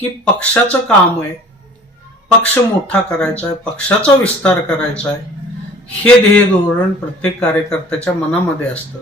की पक्षाचं काम आहे. पक्ष मोठा करायचा आहे पक्षाचा विस्तार करायचा आहे हे ध्येय धोरण प्रत्येक कार्यकर्त्याच्या मनामध्ये असतं.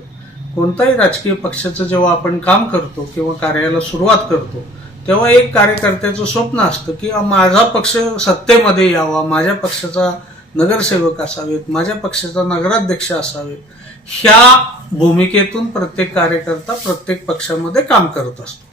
कोणताही राजकीय पक्षाचं जेव्हा आपण काम करतो किंवा कार्याला सुरुवात करतो तेव्हा एक कार्यकर्त्याचं स्वप्न असतं की माझा पक्ष सत्तेमध्ये यावा माझ्या पक्षाचा नगरसेवक असावेत माझ्या पक्षाचा नगराध्यक्ष असावेत. ह्या भूमिकेतून प्रत्येक कार्यकर्ता प्रत्येक पक्षामध्ये काम करत असतो.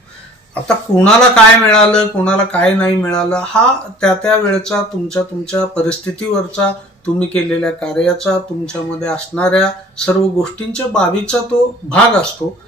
आता कुणाला काय मिळालं कुणाला काय नाही मिळालं हा त्या त्या वेळचा तुमच्या तुमच्या परिस्थितीवरचा तुम्ही केलेल्या कार्याचा तुमच्यामध्ये असणाऱ्या सर्व गोष्टींच्या बाबीचा तो भाग असतो.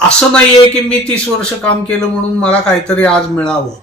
असं नाहीये की मी तीस वर्ष काम केलं म्हणून मला काहीतरी आज मिळावं.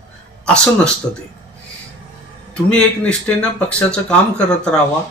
असं नसतं ते. तुम्ही एक निष्ठेनं पक्षाचं काम करत राहा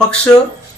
पक्ष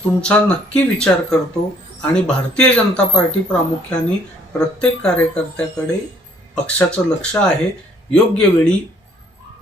तुमचा नक्की विचार करतो आणि भारतीय जनता पार्टी प्रामुख्याने प्रत्येक कार्यकर्त्याकडे पक्षाचं लक्ष आहे. योग्य वेळी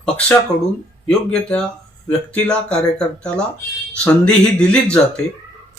पक्षाकडून योग्य त्या व्यक्तीला कार्यकर्त्याला संधी ही दिलीच जाते.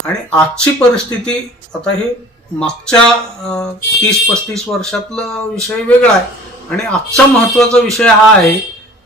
आणि आजची परिस्थिती आता हे मागच्या तीस पस्तीस वर्षातला विषय वेगळा आहे. आणि आजचा महत्त्वाचा विषय हा आहे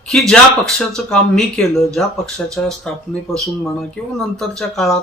की ज्या पक्षाचं काम मी केलं ज्या पक्षाच्या स्थापनेपासून म्हणा किंवा नंतरच्या काळात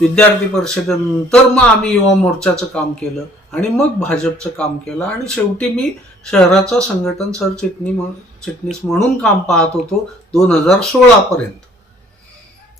विद्यार्थी परिषदेनंतर मग आम्ही युवा मोर्चाचं काम केलं आणि मग भाजपचं काम केलं. आणि शेवटी मी शहराचा संघटन सरचिटणी चिटणीस म्हणून काम पाहत होतो दोन हजार सोळापर्यंत.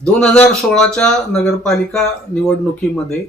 दोन हजार सोळाच्या नगरपालिका निवडणुकीमध्ये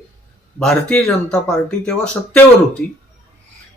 भारतीय जनता पार्टी तेव्हा सत्तेवर होती.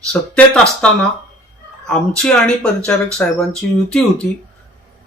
सत्तेत असताना आमची आणि परिचारक साहेबांची युती होती.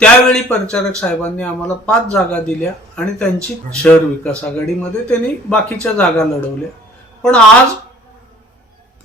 त्यावेळी परिचारक साहेबांनी आम्हाला पाच जागा दिल्या आणि त्यांची शहर विकास आघाडीमध्ये त्यांनी बाकीच्या जागा लढवल्या. पण आज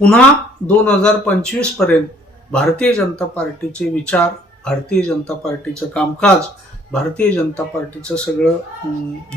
पुन्हा दोन हजार पंचवीसपर्यंत भारतीय जनता पार्टीचे विचार भारतीय जनता पार्टीचं कामकाज भारतीय जनता पार्टीचं सगळं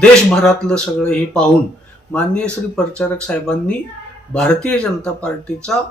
देशभरातलं सगळं हे पाहून माननीय श्री परिचारक साहेबांनी भारतीय जनता पार्टीचा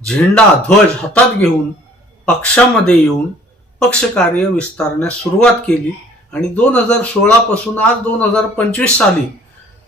झेंडा ध्वज हातात घेऊन पक्षामध्ये येऊन पक्षकार्य विस्तारण्यास सुरुवात केली आणि दोन हजार सोळा पासून आज दोन हजार पंचवीस साली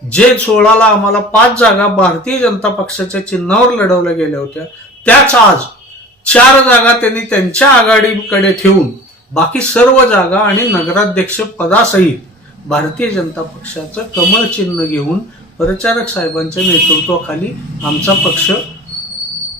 जे सोळाला आम्हाला पाच जागा भारतीय जनता पक्षाच्या चिन्हावर लढवल्या गेल्या होत्या. त्याच आज चार जागा त्यांनी त्यांच्या आघाडीकडे ठेवून बाकी सर्व जागा आणि नगराध्यक्ष पदासहित भारतीय जनता पक्षाचं कमळ चिन्ह घेऊन प्रचारक साहेबांच्या नेतृत्वाखाली आमचा पक्ष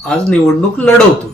आज निवडणूक लढवतो.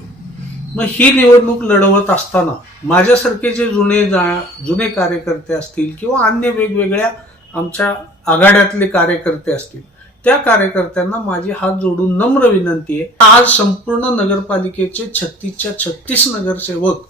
मग ही निवडणूक लढवत असताना माझ्यासारखे जे जुने जा जुने कार्यकर्ते असतील किंवा अन्य वेगवेगळ्या आमच्या आघाड्यातले कार्यकर्ते असतील त्या कार्यकर्त्यांना माझी हात जोडून नम्र विनंती आहे. आज संपूर्ण नगरपालिकेचे छत्तीसच्या छत्तीस नगरसेवक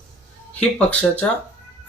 हे पक्षाच्या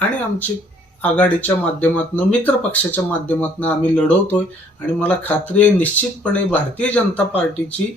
आणि आमची आघाडीच्या माध्यमातून मित्र पक्षाच्या माध्यमातून आम्ही लढवतोय. आणि मला खात्री आहे निश्चितपणे भारतीय जनता पार्टीची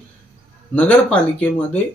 नगरपालिकेमध्ये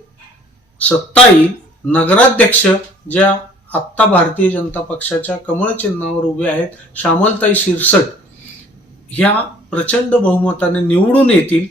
सत्ता येईल. नगराध्यक्ष ज्या आत्ता भारतीय जनता पक्षाच्या कमळ चिन्हावर उभे आहेत श्यामलताई शिरसट ह्या प्रचंड बहुमताने निवडून येतील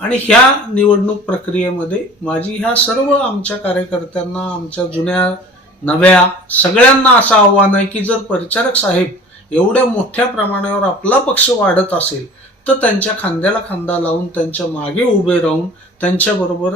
आणि ह्या निवडणूक प्रक्रियेमध्ये माझी ह्या सर्व आमच्या कार्यकर्त्यांना आमच्या जुन्या नव्या सगळ्यांना असं आव्हान आहे की जर परिचारक साहेब एवढ्या मोठ्या प्रमाणावर आपला पक्ष वाढत असेल तर त्यांच्या खांद्याला खांदा लावून त्यांच्या मागे उभे राहून त्यांच्याबरोबर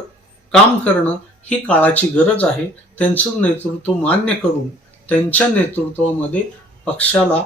काम करणं ही काळाची गरज आहे. त्यांचं नेतृत्व मान्य करून त्यांच्या नेतृत्वामध्ये पक्षाला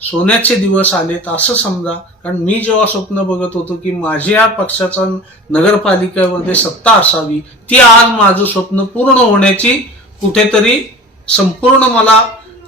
सोन्याचे दिवस आलेत असं समजा. कारण मी जेव्हा स्वप्न बघत होतो की माझ्या पक्षाचा नगरपालिकेमध्ये सत्ता असावी ती आज माझं स्वप्न पूर्ण होण्याची कुठेतरी संपूर्ण मला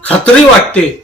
खात्री वाटते.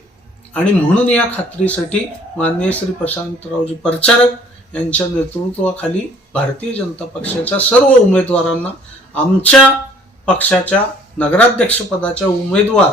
आणि म्हणून या खात्रीसाठी माननीय श्री प्रशांतरावजी परचारक यांच्या नेतृत्वाखाली भारतीय जनता पक्षाच्या सर्व उमेदवारांना आमच्या पक्षाच्या नगराध्यक्षपदाच्या उमेदवार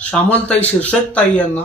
श्यामलताई शिरसटताई यांना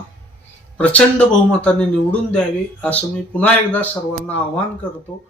प्रचंड बहुमताने निवडून द्यावे असं मी पुन्हा एकदा सर्वांना आवाहन करतो.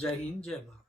जय हिंद जय भारत.